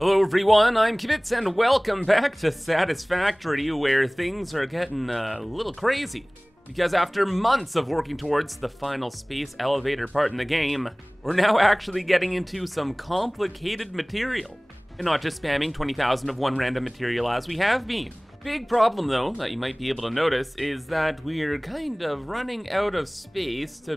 Hello everyone, I'm Kibitz and welcome back to Satisfactory where things are getting uh, a little crazy. Because after months of working towards the final space elevator part in the game, we're now actually getting into some complicated material. And not just spamming 20,000 of one random material as we have been. Big problem though, that you might be able to notice, is that we're kind of running out of space to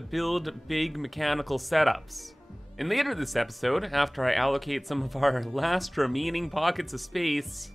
build big mechanical setups. And later this episode, after I allocate some of our last remaining pockets of space,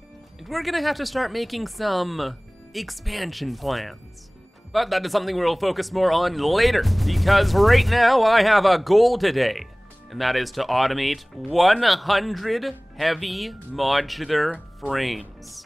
we're gonna have to start making some expansion plans. But that is something we'll focus more on later, because right now I have a goal today, and that is to automate 100 heavy modular frames.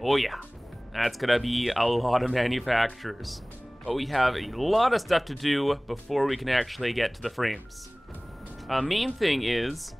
Oh yeah, that's gonna be a lot of manufacturers. But we have a lot of stuff to do before we can actually get to the frames. Uh, main thing is,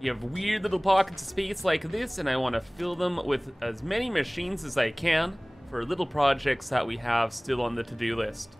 you have weird little pockets of space like this, and I want to fill them with as many machines as I can for little projects that we have still on the to-do list.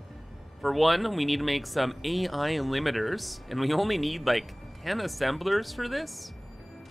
For one, we need to make some AI limiters, and we only need like 10 assemblers for this.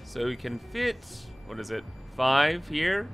So we can fit, what is it, five here?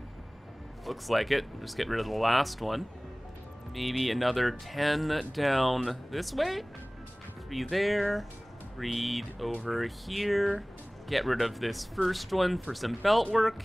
Looks like it. Just get rid of the last one. Maybe another 10 down this way. Three there. Three over here. Get rid of this first one for some belt work.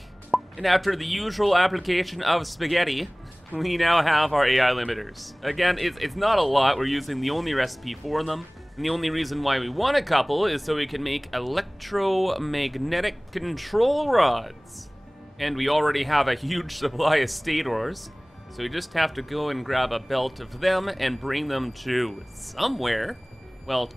And after the usual application of spaghetti, we now have our AI limiters. Again, it's, it's not a lot. We're using the only recipe for them. And the only reason why we want a couple is so we can make electromagnetic control rods. And we already have a huge supply of stators. So we just have to go and grab a belt of them and bring them to somewhere. Well,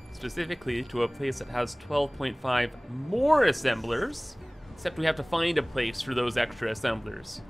specifically to a place that has 12.5 more assemblers. Except we have to find a place for those extra assemblers.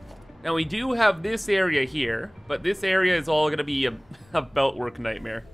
Now we do have this area here, but this area is all gonna be a, a beltwork nightmare.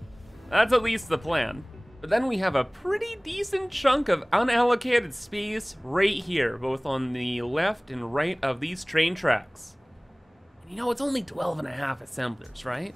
That's at least the plan. But then we have a pretty decent chunk of unallocated space right here, both on the left and right of these train tracks. And you know, it's only 12 and a half assemblers, right?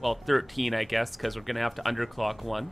Well, 13, I guess, because we're gonna have to underclock one.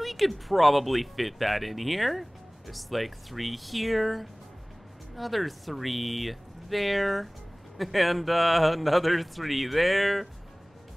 We could probably fit that in here. Just like three here, another three there, and uh, another three there.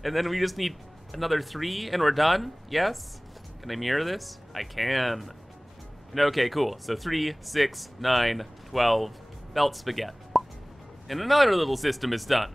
And then we just need another three and we're done, yes? Can I mirror this? I can. And okay, cool. So three, six, nine, 12, belt spaghetti. And another little system is done.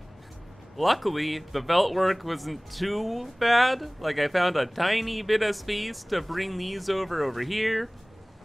Luckily, the belt work wasn't too bad. Like I found a tiny bit of space to bring these over over here.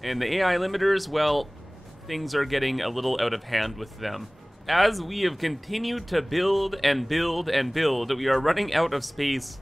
And the AI limiters, well, things are getting a little out of hand with them. As we have continued to build and build and build, we are running out of space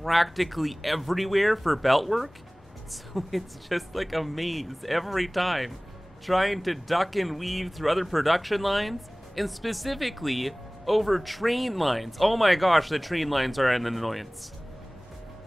practically everywhere for belt work. So it's just like a maze every time, trying to duck and weave through other production lines, and specifically over train lines. Oh my gosh, the train lines are an annoyance.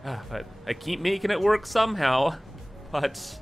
Ah, but I keep making it work somehow. But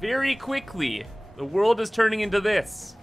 very quickly, the world is turning into this.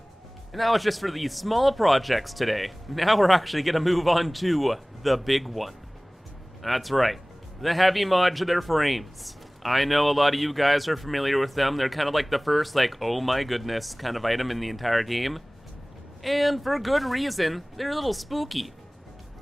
And that was just for these small projects today. Now we're actually gonna move on to the big one. That's right, the heavy modular frames. I know a lot of you guys are familiar with them. They're kind of like the first, like, oh my goodness kind of item in the entire game. And for good reason, they're a little spooky.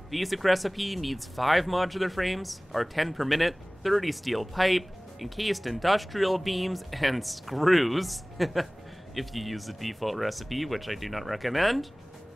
Basic recipe needs 5 modular frames, or 10 per minute, 30 steel pipe, encased industrial beams, and screws. if you use the default recipe, which I do not recommend.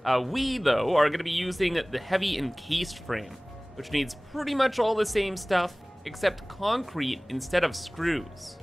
Uh, we, though, are going to be using the heavy encased frame, which needs pretty much all the same stuff, except concrete instead of screws.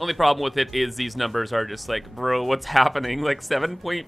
Only problem with it is these numbers are just like, bro, what's happening? Like 7.5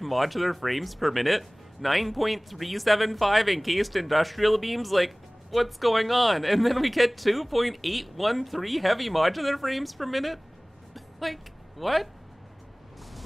modular frames per minute? 9.375 encased industrial beams? Like, what's going on? And then we get 2.813 heavy modular frames per minute? like, what?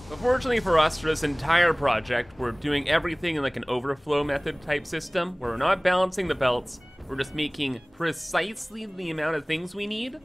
But fortunately for us, for this entire project, we're doing everything in like an overflow method type system, where we're not balancing the belts, we're just making precisely the amount of things we need,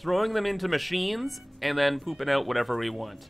throwing them into machines, and then pooping out whatever we want.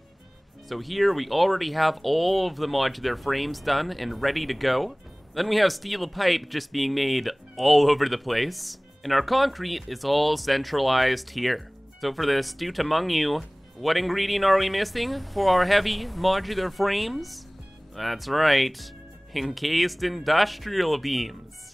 So here we already have all of the modular frames done and ready to go. Then we have steel pipe just being made all over the place. And our concrete is all centralized here. So for the astute among you, what ingredient are we missing for our heavy modular frames? That's right. Encased industrial beams.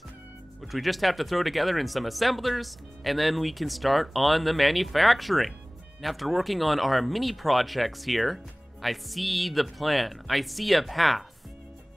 Which we just have to throw together in some assemblers, and then we can start on the manufacturing. And after working on our mini projects here, I see the plan. I see a path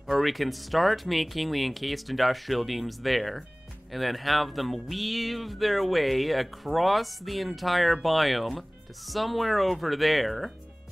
where we can start making the encased industrial beams there, and then have them weave their way across the entire biome to somewhere over there.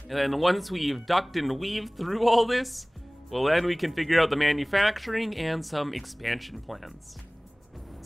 And then once we've ducked and weaved through all this, well then we can figure out the manufacturing and some expansion plans.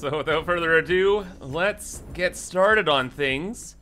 So without further ado, let's get started on things.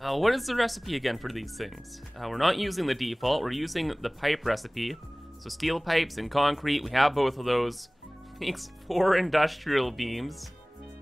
Uh, what is the recipe again for these things? Uh, we're not using the default, we're using the pipe recipe. So steel pipes and concrete, we have both of those. Makes four industrial beams.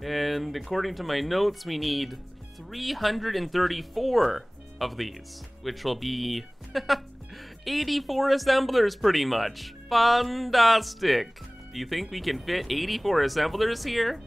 And according to my notes, we need 334 of these, which will be 84 assemblers pretty much. Fantastic. Do you think we can fit 84 assemblers here?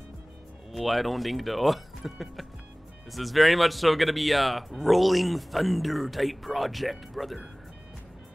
I don't think so. this is very much so gonna be a rolling thunder type project, brother.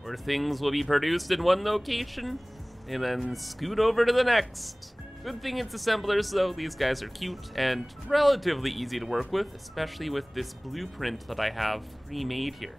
Where things will be produced in one location and then scoot over to the next. Good thing it's assemblers though, these guys are cute and relatively easy to work with, especially with this blueprint that I have pre-made here.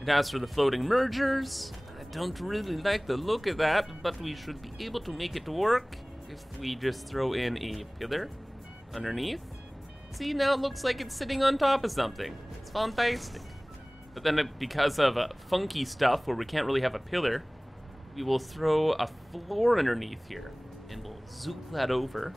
And as for the floating mergers, I don't really like the look of that, but we should be able to make it work if we just throw in a pillar underneath. See, now it looks like it's sitting on top of something. It's fantastic. But then because of uh, funky stuff where we can't really have a pillar, we will throw a floor underneath here and we'll zoop that over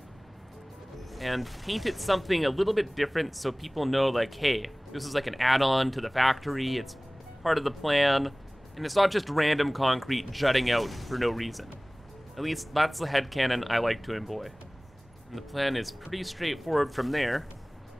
and paint it something a little bit different so people know like, hey, this is like an add-on to the factory, it's part of the plan, and it's not just random concrete jutting out for no reason. At least that's the headcanon I like to employ. And the plan is pretty straightforward from there.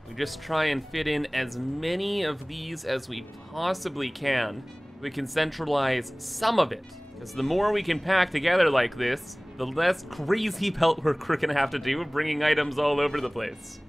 We just try and fit in as many of these as we possibly can. We can centralize some of it, because the more we can pack together like this, the less crazy belt work we're gonna have to do bringing items all over the place.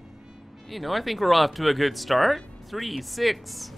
You know, I think we're off to a good start. 3, 6,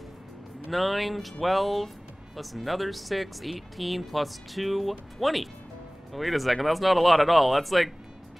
9, 12, plus another 6, 18, plus 2, 20. Oh, wait a second, that's not a lot at all. That's like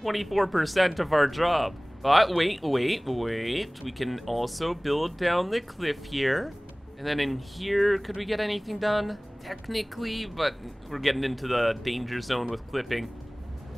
24% of our job. But wait, wait, wait. We can also build down the cliff here. And then in here, could we get anything done? Technically, but we're getting into the danger zone with clipping.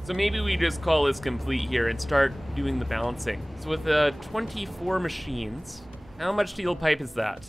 So maybe we just call this complete here and start doing the balancing. So with uh, 24 machines, how much steel pipe is that?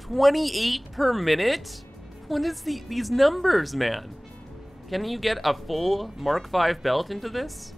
28 per minute? What is the, these numbers, man? Can you get a full Mark V belt into this?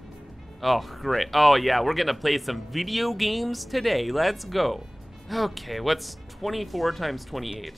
Oh, great. Oh, yeah, we're gonna play some video games today. Let's go. Okay, what's 24 times 28?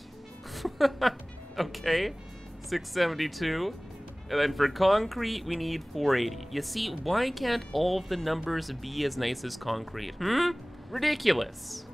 okay, 672. And then for concrete, we need 480. You see, why can't all of the numbers be as nice as concrete? Hmm? Ridiculous.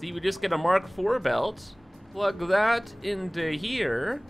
See, we just get a Mark IV belt, plug that into here,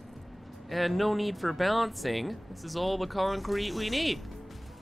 and no need for balancing. This is all the concrete we need.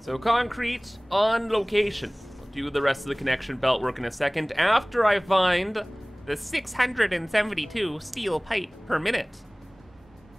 So concrete on location. I'll do the rest of the connection belt work in a second after I find the 672 steel pipe per minute.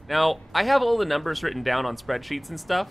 Now, I have all the numbers written down on spreadsheets and stuff,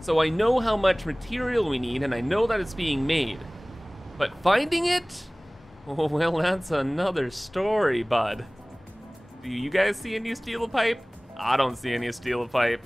so I know how much material we need and I know that it's being made. But finding it? Oh, well, that's another story, bud. Do you guys see any steel pipe? I don't see any steel pipe.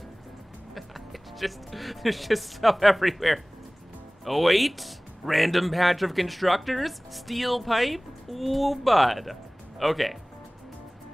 Just, there's just stuff everywhere. Oh, wait, random patch of constructors, steel pipe, ooh, bud. Okay,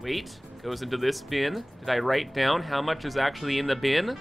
wait, goes into this bin. Did I write down how much is actually in the bin?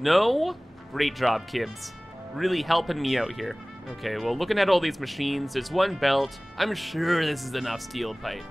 No? Great job, kids. Really helping me out here. Okay, well, looking at all these machines, there's one belt. I'm sure this is enough steel pipe.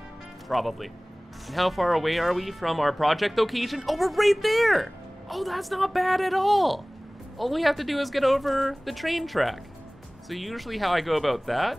Probably. And how far away are we from our project location? Oh, we're right there! Oh, that's not bad at all! All we have to do is get over the train track. So usually how I go about that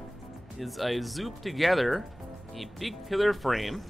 is I zoop together a big pillar frame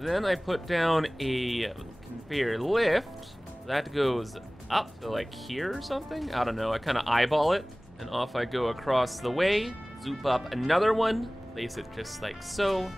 then I put down a conveyor lift. That goes up to like here or something. I don't know. I kind of eyeball it. And off I go across the way. Zoop up another one. Place it just like so.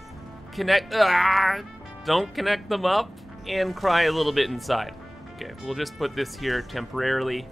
Connect. Ah, don't connect them up. And cry a little bit inside. Okay, we'll just put this here temporarily,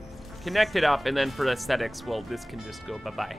connect it up, and then for aesthetics, well, this can just go bye-bye.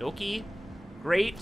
Okie Great.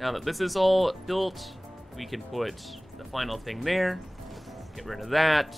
Now that this is all built, we can put the final thing there. Get rid of that.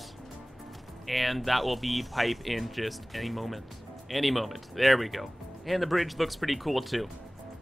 And that will be pipe in just any moment. Any moment. There we go. And the bridge looks pretty cool too.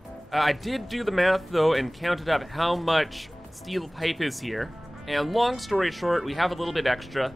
Uh, I did do the math though and counted up how much steel pipe is here. And long story short, we have a little bit extra.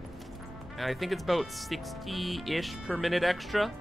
I think it's about 60-ish per minute extra.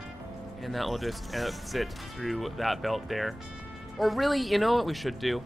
And that will just uh, exit through that belt there. Or really, you know what we should do?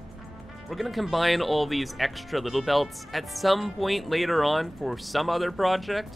We're gonna combine all these extra little belts at some point later on for some other project.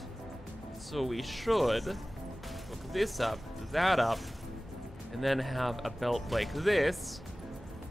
So we should hook this up, that up, and then have a belt like this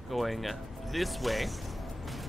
going this way.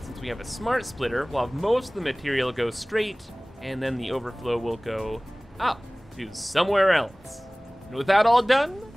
Since we have a smart splitter, we'll have most of the material go straight, and then the overflow will go up to somewhere else. And with that all done,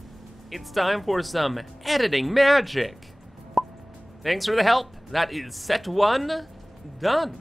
it's time for some editing magic. Thanks for the help. That is set one done.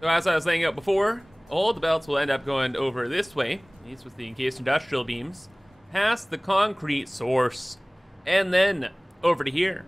So as I was laying out before, all the belts will end up going over this way, these with the encased industrial beams, past the concrete source, and then over to here.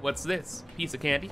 What's this? Piece of candy?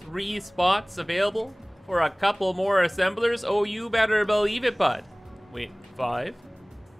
Three spots available for a couple more assemblers? Oh, you better believe it, bud. Wait, five?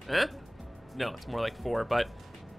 Huh? No, it's more like four, but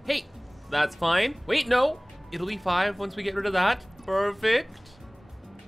hey, that's fine. Wait, no, It'll be five once we get rid of that. Perfect.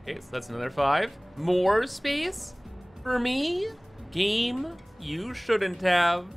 Okay, so that's another five. More space for me? Game you shouldn't have.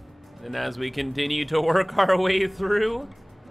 And as we continue to work our way through,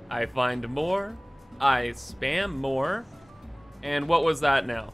I find more, I spam more. And what was that now?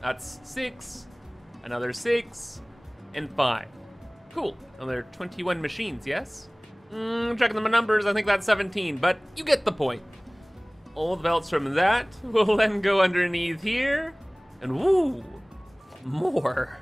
That's six, another six, and five. Cool, another 21 machines, yes? Mm, checking the numbers, I think that's 17, but you get the point all the belts from that will then go underneath here. And woo, more.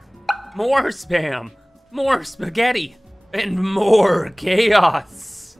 More spam. More spaghetti. And more chaos.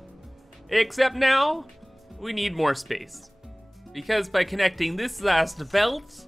Except now, we need more space. Because by connecting this last belt,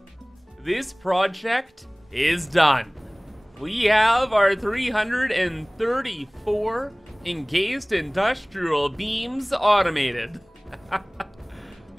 this project is done. We have our 334 encased industrial beams automated.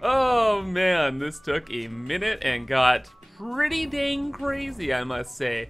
Oh man, this took a minute and got pretty dang crazy, I must say.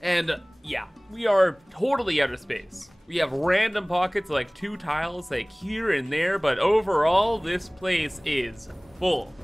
And yeah, we are totally out of space. We have random pockets like two tiles like here and there, but overall this place is full.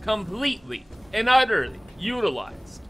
Completely and utterly utilized.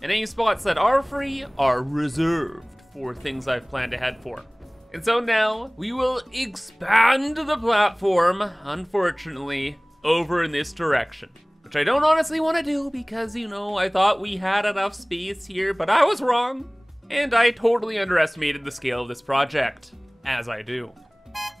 And any spots that are free are reserved for things I've planned ahead for. And so now we will expand the platform, unfortunately, over in this direction. Which I don't honestly want to do because, you know, I thought we had enough space here, but I was wrong. And I totally underestimated the scale of this project, as I do.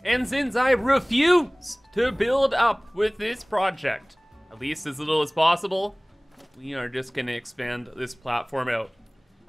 And since I refuse to build up with this project, at least as little as possible, we are just gonna expand this platform out.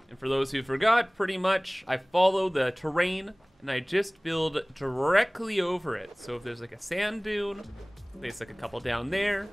And for those who forgot, pretty much I follow the terrain and I just build directly over it. So if there's like a sand dune Place like a couple down there.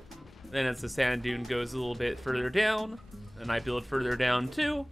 Then as the sand dune goes a little bit further down, and I build further down too.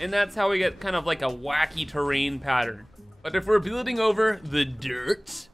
And that's how we get kind of like a wacky terrain pattern. But if we're building over the dirt,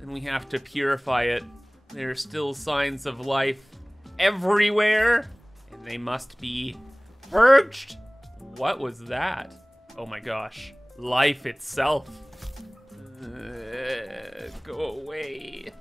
then we have to purify it. There are still signs of life everywhere, they must be purged. What was that? Oh my gosh, life itself. Uh, go away.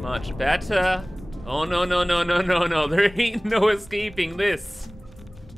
Much better. Oh, no, no, no, no, no, no. There ain't no escaping this.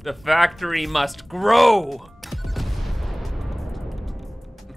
The factory must grow.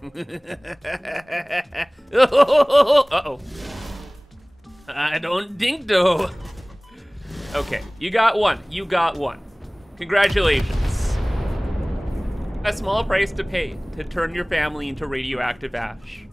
Uh-oh. I don't think so. Okay, you got one. You got one. Congratulations. A small price to pay to turn your family into radioactive ash.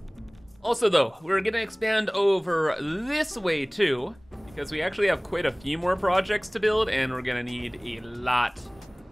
Also though, we're gonna expand over this way too, because we actually have quite a few more projects to build and we're gonna need a lot,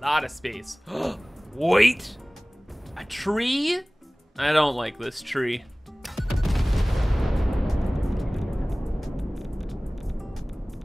lot of space. Wait, a tree? I don't like this tree.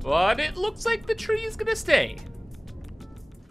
But it looks like the tree is gonna stay.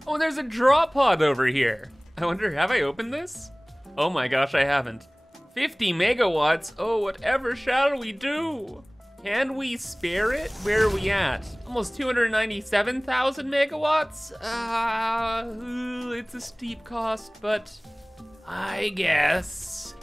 Oh, there's a drop pod over here. I wonder, have I opened this? Oh my gosh, I haven't. 50 megawatts? Oh, whatever shall we do? Can we spare it? Where are we at? Almost 297,000 megawatts? Uh, it's a steep cost, but I guess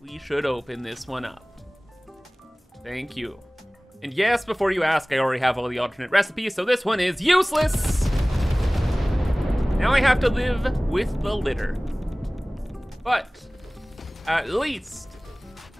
we should open this one up. Thank you. And yes, before you ask, I already have all the alternate recipes, so this one is useless! Now I have to live with the litter. But, at least,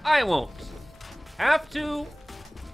I won't have to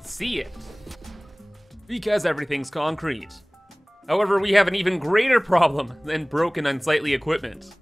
see it. Because everything's concrete. However, we have an even greater problem than broken unsightly equipment.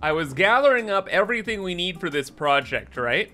I was gathering up everything we need for this project, right?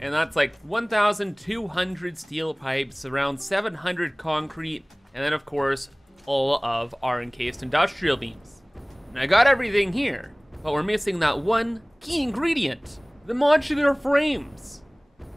And that's like 1,200 steel pipes, around 700 concrete, and then of course, all of our encased industrial beams. And I got everything here, but we're missing that one key ingredient, the modular frames.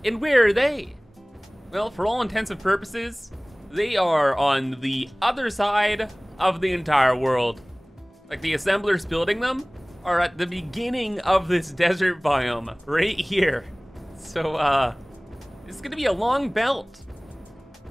And where are they? Well, for all intents and purposes, they are on the other side of the entire world. Like the assemblers building them are at the beginning of this desert biome, right here. So, uh, it's gonna be a long belt.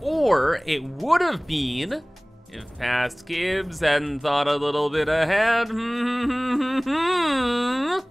Or it would have been if past Gibbs hadn't thought a little bit ahead.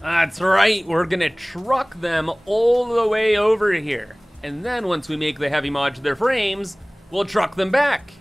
That's right, we're gonna truck them all the way over here. And then once we make the heavy modular frames, we'll truck them back.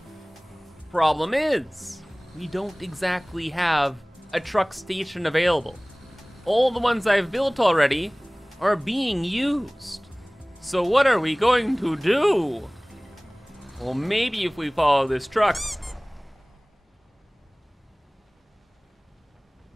Problem is, we don't exactly have a truck station available. All the ones I've built already are being used. So what are we going to do? Well, maybe if we follow this truck.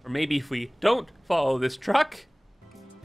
Or maybe if we don't follow this truck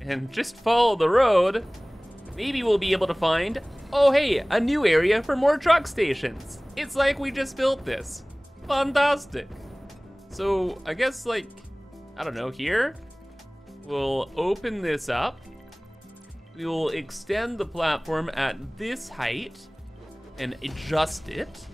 and just follow the road, maybe we'll be able to find, oh hey, a new area for more truck stations. It's like we just built this. Fantastic. So I guess like, I don't know, here, we'll open this up. We will extend the platform at this height and adjust it.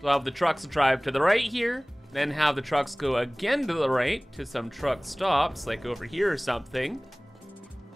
So have the trucks drive to the right here, then have the trucks go again to the right to some truck stops, like over here or something.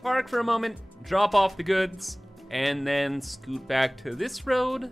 Park for a moment, drop off the goods, and then scoot back to this road.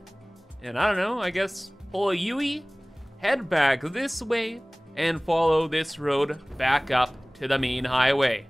And I don't know, I guess pull a Yui, head back this way, and follow this road back up to the main highway.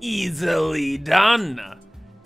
Easily done!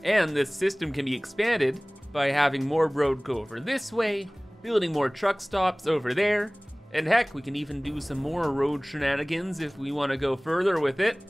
And this system can be expanded by having more road go over this way, building more truck stops over there, and heck, we can even do some more road shenanigans if we want to go further with it.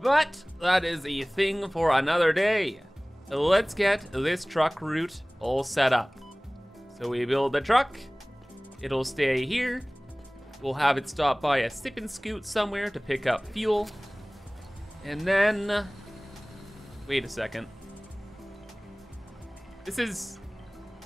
But that is a thing for another day. Let's get this truck route all set up. So we build the truck, it'll stay here, we'll have it stop by a sip and scoot somewhere to pick up fuel, and then, wait a second. This is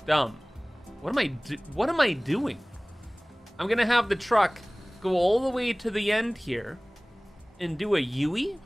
dumb. What am I what am I doing? I'm gonna have the truck go all the way to the end here and do a Yui?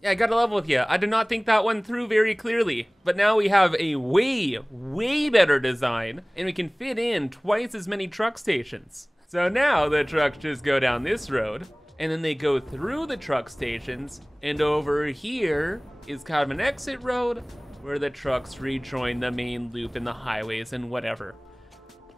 Yeah, I gotta level with you. I did not think that one through very clearly, but now we have a way, way better design, and we can fit in twice as many truck stations. So now the trucks just go down this road, and then they go through the truck stations, and over here is kind of an exit road where the trucks rejoin the main loop and the highways and whatever.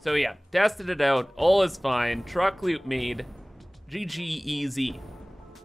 So yeah, tested it out, all is fine, truck loop made, GG easy.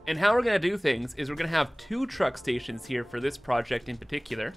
And how we're gonna do things is we're gonna have two truck stations here for this project in particular.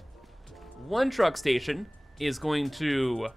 One truck station is going to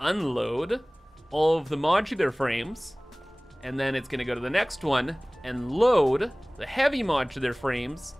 unload all of the modular frames, and then it's gonna go to the next one and load the heavy modular frames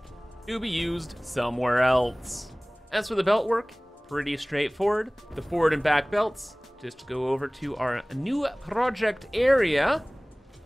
to be used somewhere else. As for the belt work, pretty straightforward. The forward and back belts just go over to our new project area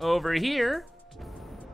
over here.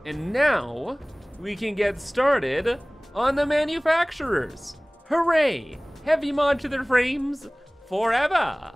And now we can get started on the manufacturers. Hooray! Heavy modular frames forever.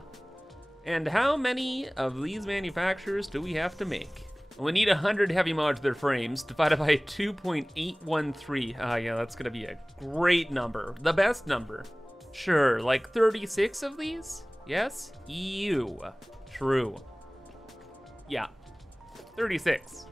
And how many of these manufacturers do we have to make? We need 100 heavy modular frames divided by 2.813. Ah, uh, yeah, that's gonna be a great number. The best number. Sure, like 36 of these? Yes? Ew. True. Yeah. 36.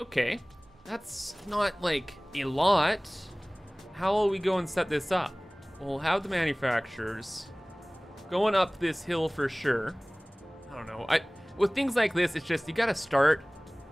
Okay. that's not like a lot. How will we go and set this up? We'll have the manufacturers going up this hill for sure. I don't know. I with things like this, it's just you gotta start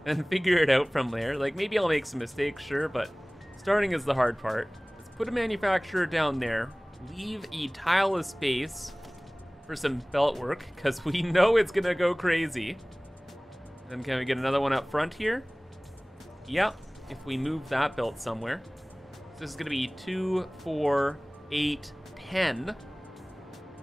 and figure it out from there. Like maybe I'll make some mistakes, sure, but starting is the hard part. Let's put a manufacturer down there. Leave a tile of space for some belt work, because we know it's gonna go crazy. Then can we get another one up front here? Yep, if we move that belt somewhere. So this is gonna be two, four, eight, ten.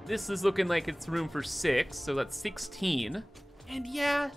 This is looking like it's room for six, so that's 16. And yeah,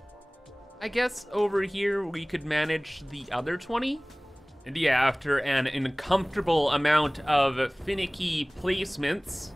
I guess over here we could manage the other 20. And yeah, after an uncomfortable amount of finicky placements,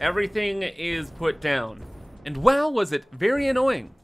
everything is put down. And wow, was it very annoying.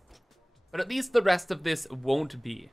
But at least the rest of this won't be.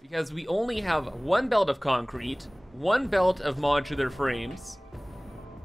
Because we only have one belt of concrete, one belt of modular frames,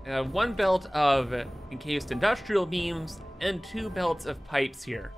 uh, one belt of encased industrial beams, and two belts of pipes here.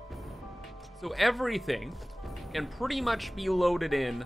So everything can pretty much be loaded in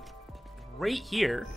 right here,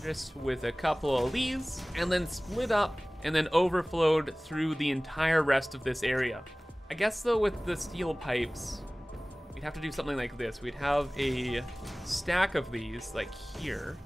just with a couple of these, and then split up and then overflowed through the entire rest of this area. I guess though with the steel pipes, we'd have to do something like this. We'd have a stack of these, like here,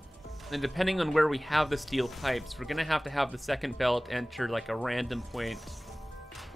and depending on where we have the steel pipes, we're gonna have to have the second belt enter like a random point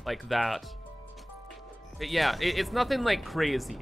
like that. But yeah, it, it's nothing like crazy.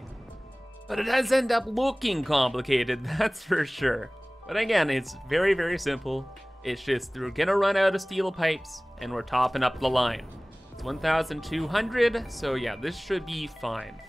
But it does end up looking complicated, that's for sure. But again, it's very, very simple. It's just we're gonna run out of steel pipes and we're topping up the line. It's 1,200, so yeah, this should be fine.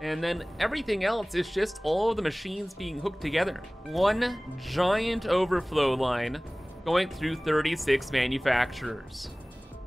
And then everything else is just all the machines being hooked together. One giant overflow line going through 36 manufacturers.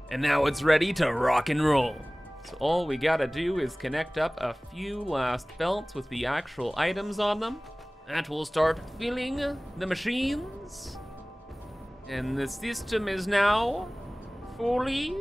And now it's ready to rock and roll. So all we gotta do is connect up a few last belts with the actual items on them. That will start filling the machines. And the system is now fully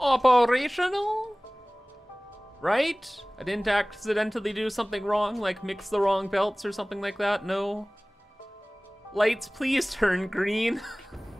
operational right? I didn't accidentally do something wrong, like mix the wrong belts or something like that, no? Lights, please turn green.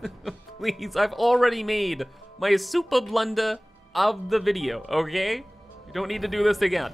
please, I've already made my super blunder of the video, okay? You don't need to do this again.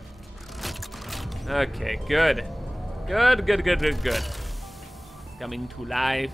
Okay, good. Good, good, good, good, good. Coming to life.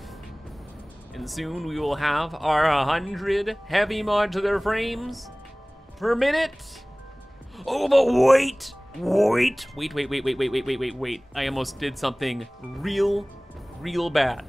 And soon we will have our 100 heavy modular frames per minute Oh, but wait! Wait! Wait, wait, wait, wait, wait, wait, wait, wait, wait. I almost did something real, real bad.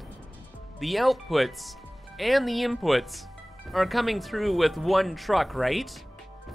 The outputs and the inputs are coming through with one truck, right?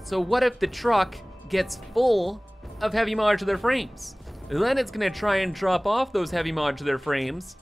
So what if the truck gets full of heavy modular frames? Then it's gonna try and drop off those heavy modular frames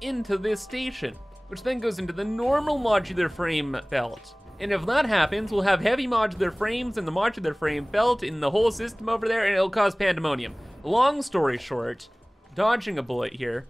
into this station, which then goes into the normal modular frame belt. And if that happens, we'll have heavy modular frames and the modular frame belt in the whole system over there, and it'll cause pandemonium. Long story short, dodging a bullet here,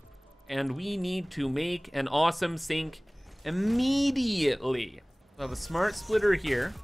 and we need to make an awesome sink immediately. We have a smart splitter here,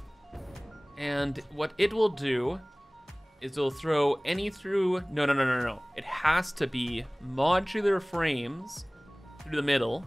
and what it will do is it'll throw any through, no, no, no, no, no. It has to be modular frames through the middle,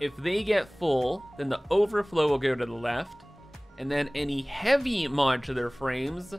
if they get full, then the overflow will go to the left, and then any heavy modular frames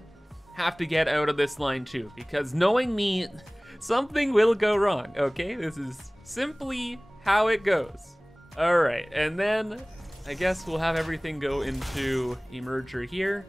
have to get out of this line too, because knowing me, something will go wrong, okay? This is simply how it goes. All right, and then I guess we'll have everything go into emerger here.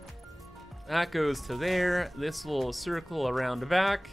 That goes to there. This will circle around back,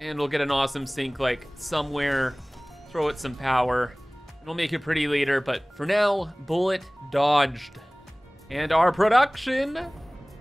and we'll get an awesome sink like somewhere, throw it some power, It'll make it pretty later, but for now, bullet dodged. And our production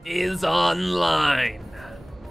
is online.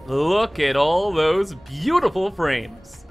Look at all those beautiful frames.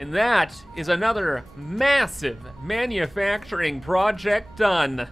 And that is another massive manufacturing project done.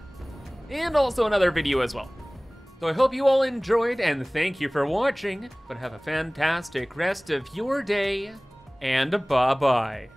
And also another video as well. So I hope you all enjoyed and thank you for watching, but have a fantastic rest of your day and bye-bye.